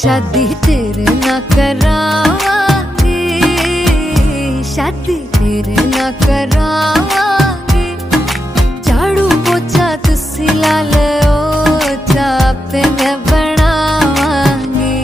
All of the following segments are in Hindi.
शादी तेरे ना करावांगे। शादी तेरे ना करावांगे। झाड़ू पोचा तुसी ला लो चापे मैं बनावांगे।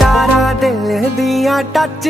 तारा दिल दिया टच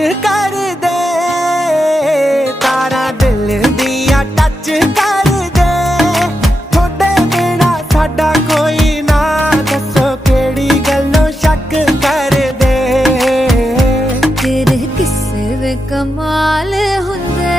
ਵੇ ਕਮਾਲ ਹੁੰਦੇ,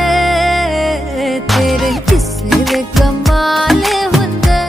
ਤੇਰੇ ਕਿਸੇ ਵੇ ਕਮਾਲ ਹੁੰਦੇ।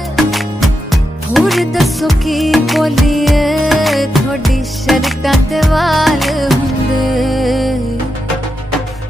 ਹੋਰ ਦੱਸੋ ਕੀ ਬੋਲੀਏ ਥੋੜੀ ਸ਼ਰਤਾਂ ਤੇ ਵਾਲ ਹੁੰਦੇ।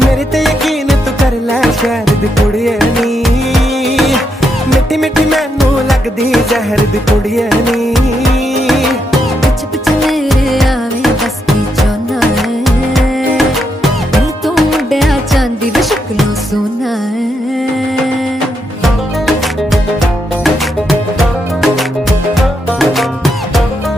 ਮੇਰੇ ਤੇ ਯਕੀਨ ਤੂੰ ਕਰ ਲੈ ਸ਼ਹਿਰ ਦੀ ਕੁੜੀਏ ਨੀ। ਮਿੱਟੀ ਮਿੱਟੀ ਮੈਨੂੰ ਲੱਗਦੀ ਜ਼ਹਿਰ ਦੀ ਕੁੜੀਏ ਨੀ।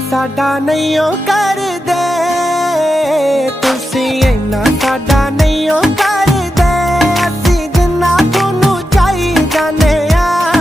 ਸਾਡਾ ਨਹੀਂ ਉਹ ਕਰਦੇ। ਤੁਸੀਂ ਇੰਨਾ ਸਾਡਾ ਨਹੀਂ ਉਹ ਕਰਦੇ। ਅਸੀਂ ਜਿੰਨਾ ਤੁਹਾਨੂੰ ਚਾਹੀਦਾ ਨੇ ਆ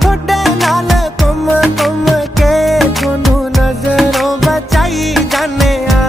ਤੁਹਾਡੇ ਨਾਲ ਤੁਮ ਘੁੰਮ ਕੇ ਤੁਹਾਨੂੰ ਨਜ਼ਰੋਂ ਬਚਾਈ ਜਾਨੇ ਆ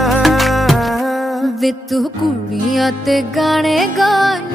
ਵੇ ਤੂੰ ਕੁੜੀਆਂ ਤੇ ਗਾਣੇ ਗਾਣੇ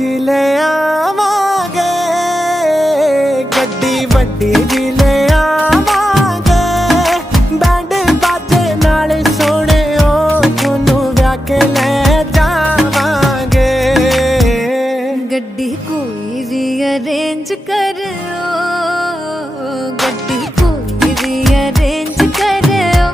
ज़िले आवागे, गड्डी वड्डी ज़िले आवागे। बैंड बाजे नाल सोने ओ थोनू व्या ले जावागे। गड्डी कोई भी अरेंज करो गड्डी कोई अरेंज करो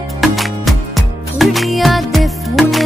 दुनिया दे फ़ोन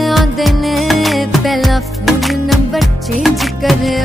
पहला पर चेंज करो।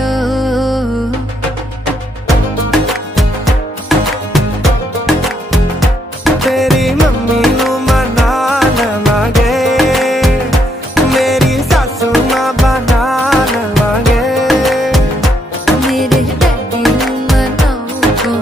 तेरी मम्मी नु मना मेरी सासू ना बना मेरे डैडी नु मनाऊ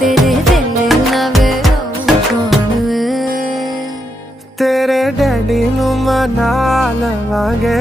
तेरे दिल कौन तेरे डैडी नु मना लवांगे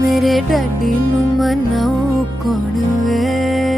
मेरे डैडी नु मनाऊ कौन वे